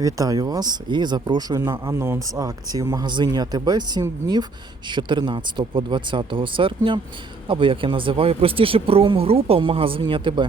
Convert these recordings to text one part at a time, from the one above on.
Вітаю вас і запрошую на анонс акції в магазині АТБ 7 днів з 14 по 20 серпня. Або як я називаю, простіше промгрупа в магазині АТБ.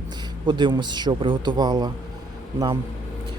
Подивимося, що приготувала нам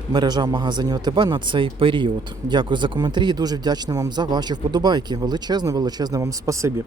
мережа магазинів АТБ на цей період. Дякую за коментарі і дуже вдячний вам за ваші вподобайки. Величезне, величезне вам спасибі.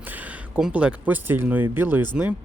Комплект постільної білизни.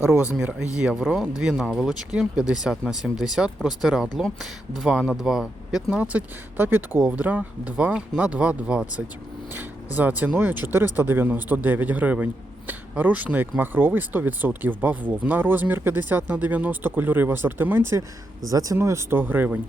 Розмір євро, дві наволочки 50 на 70, простирадло 2 на 2 15 та підковдра 2 на 2 20 за ціною 499 гривень. Рушник махровий 100% бавовна, розмір 50 на 90 кольори в асортименті за ціною 100 гривень.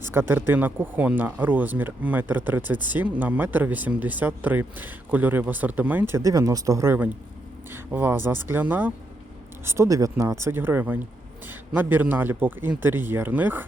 Скатертина кухонна, розмір 1,37 м на 1,83 м, кольори в асортименті 90 гривень. Ваза скляна 119 гривень. Набір наліпок інтер'єрних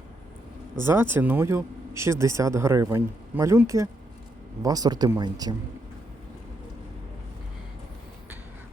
за ціною 60 гривень. Малюнки в асортименті.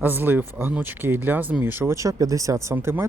Злив гнучкий для змішувача 50 см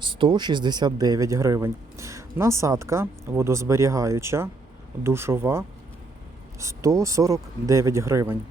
169 гривень. Насадка водозберігаюча, душова 149 гривень.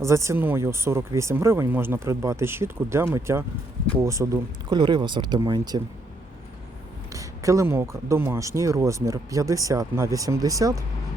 За ціною 48 гривень можна придбати щітку для миття посуду. Кольори в асортименті. Килимок домашній розмір 50 на 80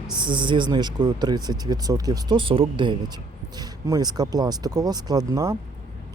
зі знижкою 30% 149. Миска пластикова складна,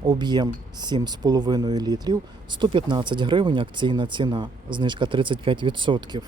об'єм 7,5 літрів, 115 гривень акційна ціна, знижка 35%.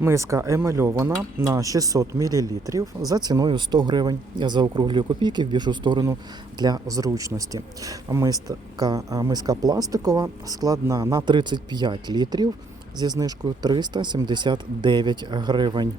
Миска емальована на 600 мл за ціною 100 гривень. Я заокруглюю копійки в більшу сторону для зручності. Миска, миска пластикова складна на 35 літрів зі знижкою 379 гривень.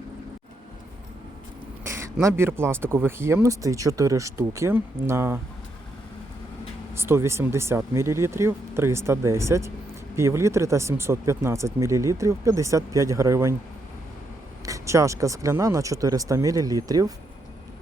Набір пластикових ємностей 4 штуки на 180 мл, 310 пів літри та 715 мл 55 гривень. Чашка скляна на 400 мл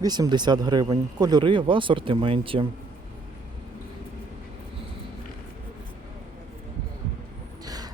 80 гривень. Кольори в асортименті.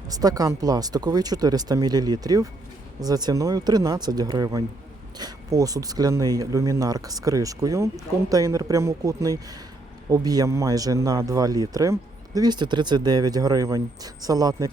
Стакан пластиковий 400 мл за ціною 13 гривень. Посуд скляний люмінарк з кришкою, контейнер прямокутний, об'єм майже на 2 літри. 239 гривень. Салатник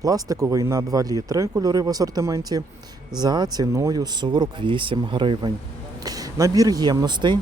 пластиковий на 2 літри, кольори в асортименті за ціною 48 гривень. Набір ємностей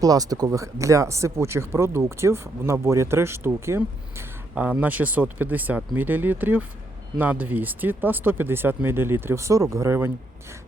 пластикових для сипучих продуктів в наборі 3 штуки на 650 мл, на 200 та 150 мл 40 гривень.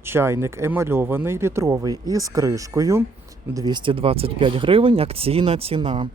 Чайник емальований літровий із кришкою 225 гривень, акційна ціна.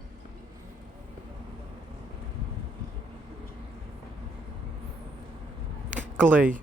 Клей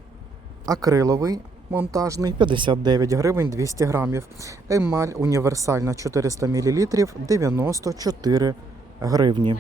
акриловий монтажний 59 гривень 200 грамів. Емаль універсальна 400 мл 94 гривні.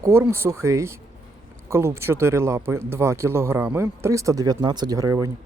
Корм сухий. Клуб 4 лапи 2 кг 319 гривень.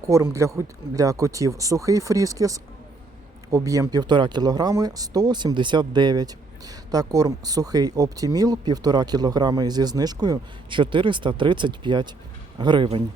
Корм для, для котів сухий фріскіс. Об'єм 1,5 кг 179 та корм сухий Оптіміл 1,5 кг зі знижкою 435 гривень.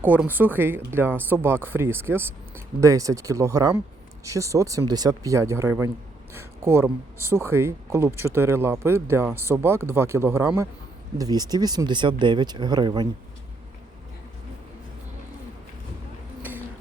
Корм сухий для собак Фріскіс 10 кг 675 гривень. Корм сухий клуб 4 лапи для собак 2 кг 289 гривень.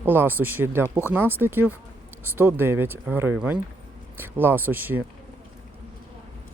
Ласощі для пухнастиків 109 гривень. Ласощі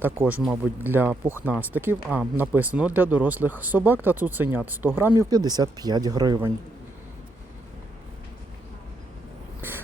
також, мабуть, для пухнастиків. А, написано для дорослих собак та цуценят 100 грамів 55 гривень.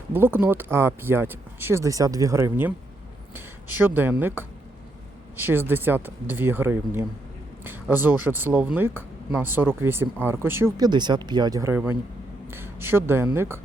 Блокнот А5 62 гривні. Щоденник 62 гривні. Зошит словник на 48 аркушів 55 гривень. Щоденник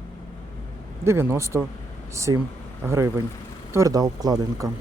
97 гривень. Тверда обкладинка.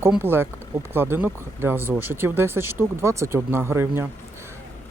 Комплект обкладинок для зошитів 10 штук 21 гривня.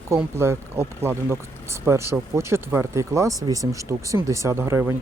Комплект обкладинок з 1 по 4 клас 8 штук 70 гривень.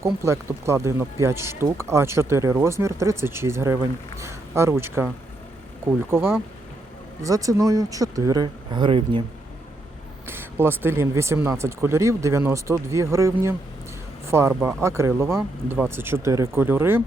Комплект обкладинок 5 штук, А4 розмір 36 гривень. А ручка кулькова за ціною 4 гривні. Пластилін 18 кольорів 92 гривні. Фарба акрилова 24 кольори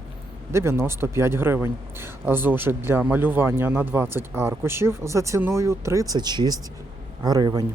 95 гривень. А зошит для малювання на 20 аркушів за ціною 36 гривень.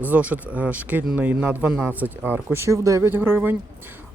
Зошит е, шкільний на 12 аркушів 9 гривень.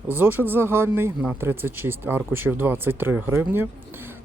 Зошит загальний на 36 аркушів 23 гривні.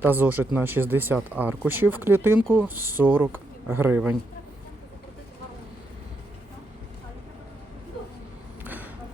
Та зошит на 60 аркушів в клітинку 40 гривень.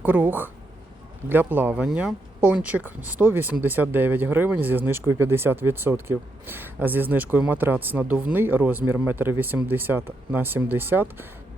Круг для плавання. Пончик 189 гривень зі знижкою 50%. А зі знижкою матрац надувний розмір 1,80 м на 70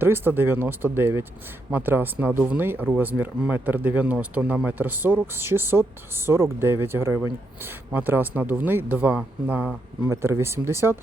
399. Матрас надувний розмір 1,90 м на 1,40 м 649 гривень. Матрас надувний 2 на 1,80 м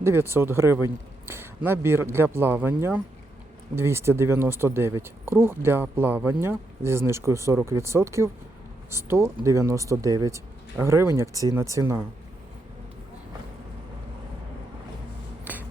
900 гривень. Набір для плавання 299. Круг для плавання зі знижкою 40% 199 гривень акційна ціна.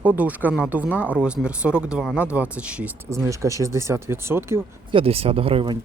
Подушка надувна, розмір 42 на 26, знижка 60%, 50 гривень.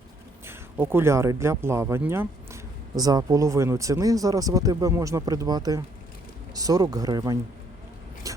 Окуляри для плавання за половину ціни зараз в АТБ можна придбати 40 гривень.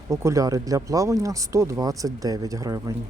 Окуляри для плавання 129 гривень.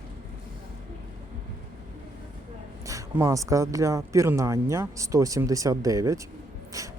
Маска для пірнання 179.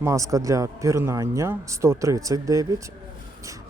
Маска для пірнання 139.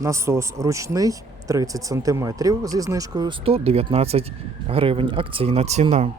Насос ручний 30 см зі знижкою 119 гривень. Акційна ціна.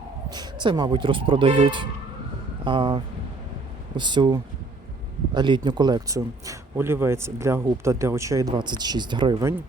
Це, мабуть, розпродають а, всю літню колекцію. Олівець для губ та для очей 26 гривень.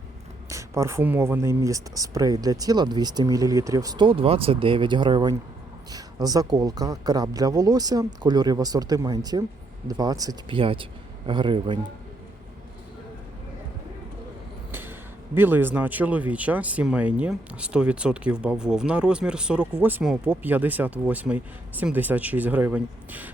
Парфумований міст спрей для тіла 200 мл 129 гривень. Заколка краб для волосся, кольори в асортименті 25 гривень. Білизна чоловіча, сімейні, 100% бавовна, розмір 48 по 58, 76 гривень.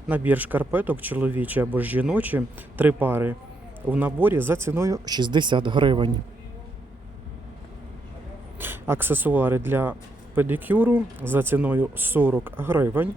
Набір шкарпеток чоловічі або жіночі, три пари в наборі за ціною 60 гривень. Аксесуари для педикюру за ціною 40 гривень.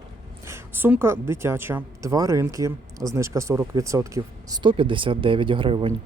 Сумка дитяча, тваринки, знижка 40%, 159 гривень.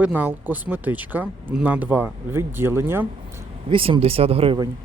Пенал косметичка на два відділення 80 гривень.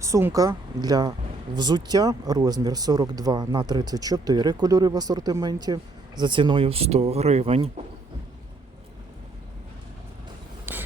Сумка для взуття розмір 42 на 34 кольори в асортименті за ціною 100 гривень.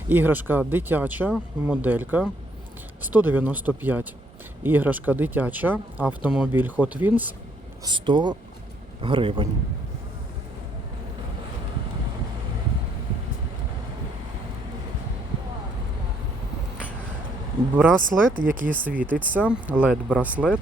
Іграшка дитяча, моделька 195. Іграшка дитяча, автомобіль Hot Wheels 100 гривень. Браслет, який світиться, LED браслет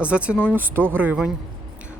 за ціною 100 гривень.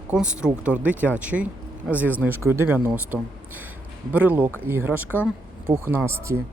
Конструктор дитячий зі знижкою 90. Брелок іграшка, пухнасті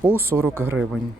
по 40 гривень.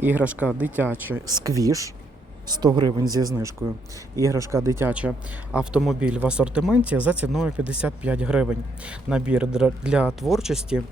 Іграшка дитяча сквіш 100 гривень зі знижкою. Іграшка дитяча автомобіль в асортименті за ціною 55 гривень. Набір для творчості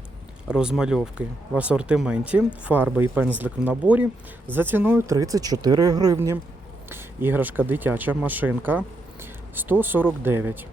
розмальовки в асортименті, фарби і пензлик в наборі за ціною 34 гривні. Іграшка дитяча машинка 149.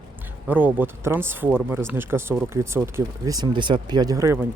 Робот трансформер, знижка 40%, 85 гривень.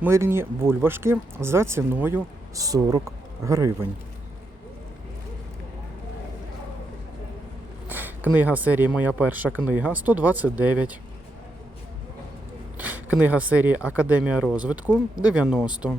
Мильні бульбашки за ціною 40 гривень. Книга серії Моя перша книга 129. Книга серії Академія розвитку 90.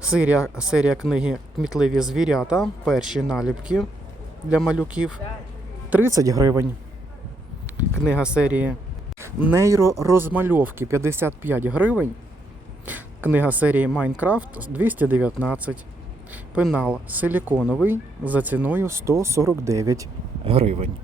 Серія, серія книги Кмітливі звірята. Перші наліпки для малюків 30 гривень. Книга серії Нейророзмальовки 55 гривень. Книга серії Майнкрафт 219. Пенал силіконовий за ціною 149 гривень.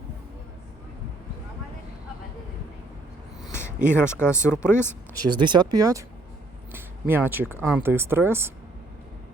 Іграшка сюрприз 65. М'ячик антистрес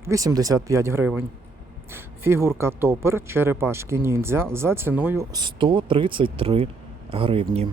85 гривень. Фігурка топер черепашки ніндзя за ціною 133 гривні.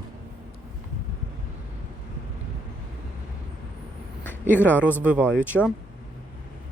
Ігра розбиваюча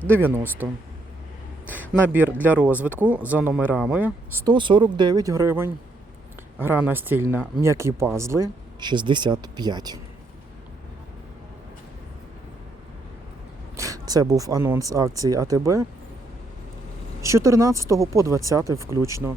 90. Набір для розвитку за номерами 149 гривень. Гра настільна м'які пазли 65. Це був анонс акції АТБ з 14 по 20 включно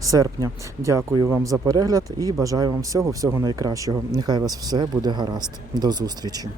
серпня. Дякую вам за перегляд і бажаю вам всього всього найкращого. Нехай вас все буде гаразд. До зустрічі.